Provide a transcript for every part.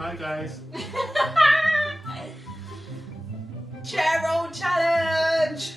Hi guys. Chair roll challenge.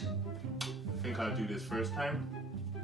I think I'll do this first time.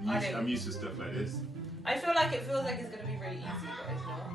I'm used, I'm used to stuff like this. I feel like it feels like it's gonna be really easy, but it's not.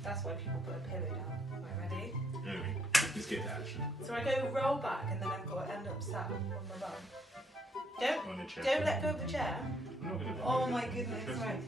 That's why people put a pillow down. Right, ready? Anyway, let's get to action. So I go roll back, and then I've got to end up sat on my bum. Don't don't let go of the chair. I'm not gonna. Oh my goodness! Right.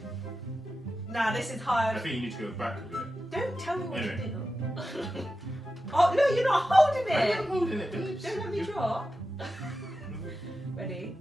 Nah, this is hard. I think you need to go back a bit. Don't tell me what Anyway. to do. oh no, you're not holding it. I it. am holding it, babes. Don't let me Just- drop. Ready?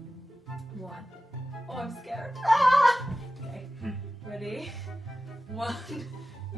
One. Oh, I'm scared. Ah! Okay. Hmm. Ready? One.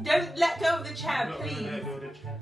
Don't let go of the chair, I'm not please. let go of the chair.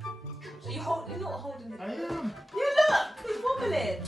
You hold. You're not holding it. I am. You look. It's wobbling.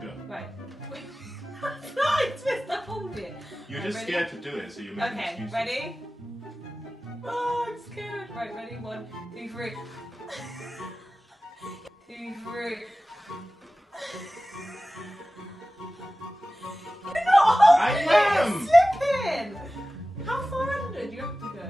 Go. Right. That's not supposed to hold it. You're Right, just ready? scared to do it, so you're making Okay. excuses. Ready? Oh, I'm scared. Right. Ready? One, two, three. two, three. You're not holding I it. am. It's slipping. How far under do you have to go?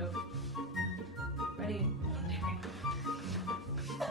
Ready?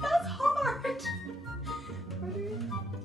That's hard. Ready?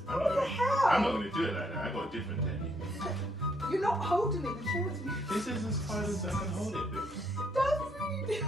I'm What not, the gonna, hell? I'm not gonna do it like that. I got a different technique. You're not holding it. The chair's moving. This is as hard as I can hold it. babes. That's really.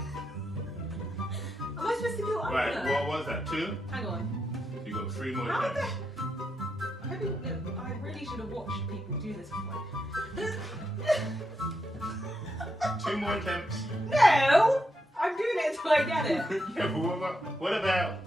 Am I supposed to go under? Right, what was that? Two? Hang on. You got three more How the? I, didn't, um, I really should have watched people do this before. Two more attempts. no! I'm doing it until I get it. yeah, but what about, what about?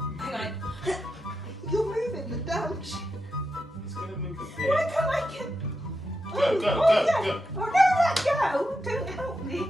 No, let go! Don't help me.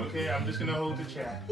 Okay, I'm just gonna hold the chair.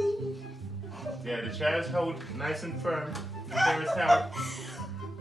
Yeah, the chair is held nice and firm. The chair is held.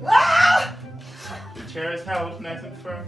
Ah! The chair is held nice and firm.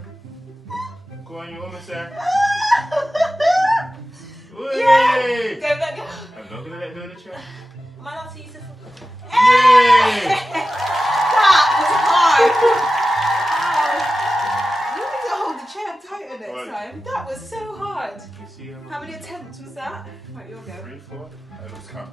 Go on, you're almost there. Whey! Go. I'm not gonna let go of the chair. Am I not to use this? Next Right. time. That was so hard. You see how, How many attempts was that? Right, you'll go. Three, four. I was count.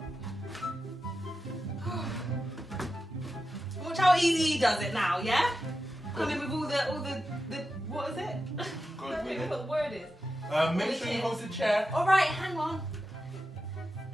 Watch how easy he does it now, yeah? Come in with all the, all the, the what is it? Go I don't know what the word is. Um, make sure you hold the chair. All right, hang on.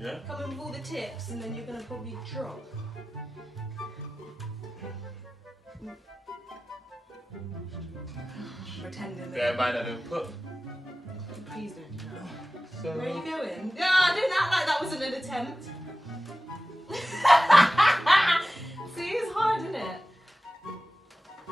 Yeah. Come in with all the tips, and then you're gonna probably drop. Pretending that. mind I don't put. Please don't. So. Where are you going? Yeah, don't act like that wasn't an attempt. See, it's hard, isn't it?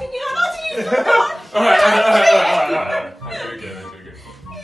You're not allowed to use the. Alright, alright, alright, alright. I do again, I do again.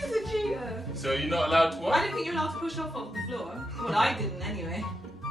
He's a cheater. So you're not allowed to I what? don't think you're allowed to push off of the floor. Well, I didn't anyway.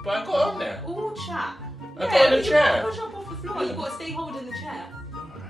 But I got on there. All chat. I got on the you chair. push off the floor. You've got to stay holding the chair. Alright.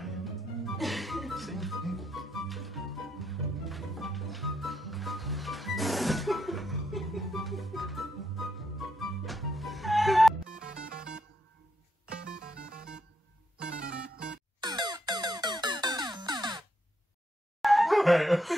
Alright.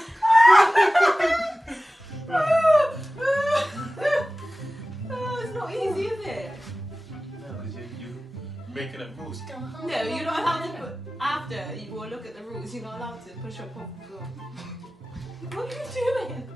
oh, it's not easy, is it? Making up rules. No, you're not allowed to put, after you will look at the rules, you're not allowed to push up off the floor. What are you doing?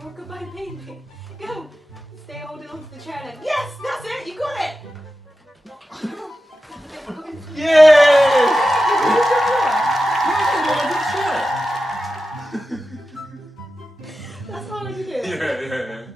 Oh, goodbye, baby. Go. Stay holding on to the chair then. Yes, that's it. You got it. Yay! That's how I did it. Yeah, yeah, yeah.